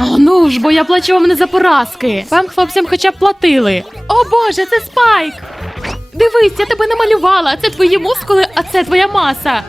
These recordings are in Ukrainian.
О, ну ж, бо я плачу вам не за поразки. Вам хлопцям хоча б платили. О боже, це спайк! Дивись, я тебе намалювала. Це твої мускули, а це твоя маса.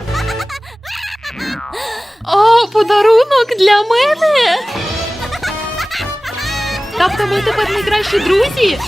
О, подарунок для мене. Тобто ми тепер найкращі друзі?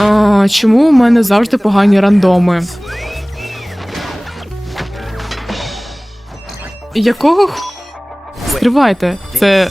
А, чому у мене завжди погані рандоми? Якого х... Стривайте, це.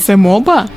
Це моба?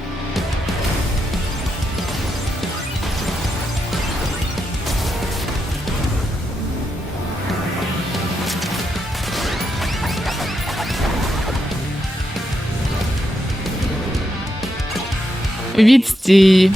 Відстій.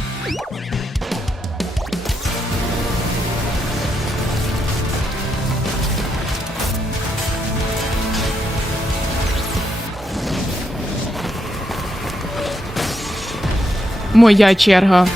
Моя черга.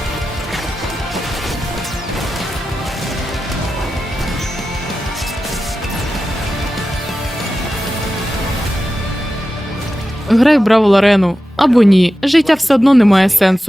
Грай в Браво Ларену або ні. Життя все одно не має сенсу.